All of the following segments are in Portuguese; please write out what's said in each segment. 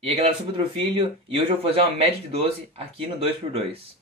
E aí galera, eu sou o Pedro Filho e hoje eu vou fazer uma média de 12 aqui no 2x2.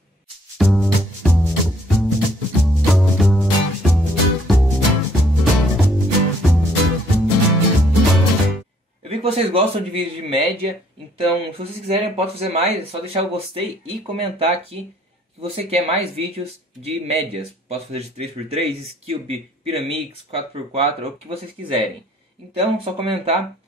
Eu vi que vocês gostam de vídeos de média, então se vocês quiserem pode fazer mais, é só deixar o gostei e comentar aqui que você quer mais vídeos de médias. Posso fazer de 3x3, Cube, Pyramix, 4x4, ou o que vocês quiserem. Então, só comentar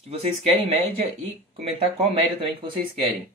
que vocês querem média e comentar qual média também que vocês querem.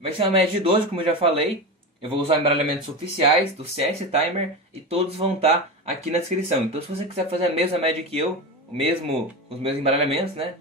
Vai ser uma média de 12, como eu já falei. Eu vou usar embaralhamentos oficiais do CS Timer e todos vão estar aqui na descrição. Então se você quiser fazer a mesma média que eu, o mesmo, os meus embaralhamentos, né?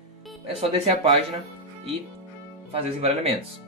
É só descer a página e fazer os embaralhamentos.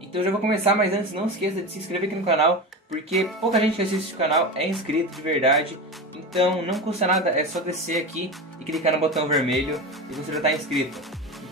Então eu já vou começar, mas antes não esqueça de se inscrever aqui no canal, porque pouca gente que assiste o canal é inscrito de verdade. Então não custa nada, é só descer aqui e clicar no botão vermelho e você já está inscrito.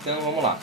Então vamos lá.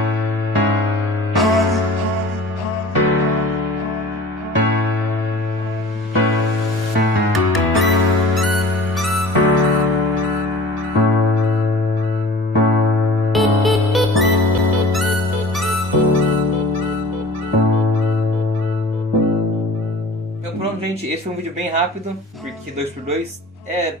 Gente, esse foi um vídeo bem rápido, porque 2x2 é,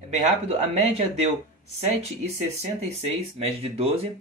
é bem rápido. A média deu 7,66, média de 12.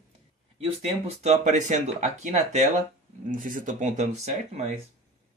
E os tempos estão aparecendo aqui na tela. Não sei se eu estou apontando certo, mas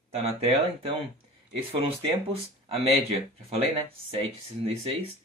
está na tela. Então, esses foram os tempos. A média, já falei, né? 7,66.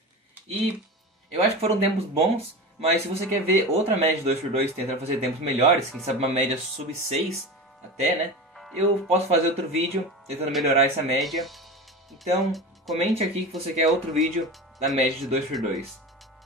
E eu acho que foram tempos bons. Mas se você quer ver outra média de 2x2 tentando fazer tempos melhores, quem sabe uma média sub 6 até, né? Eu posso fazer outro vídeo tentando melhorar essa média. Então, comente aqui que você quer outro vídeo da média de 2x2.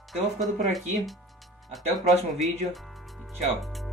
Então, eu vou ficando por aqui. Até o próximo vídeo. Tchau.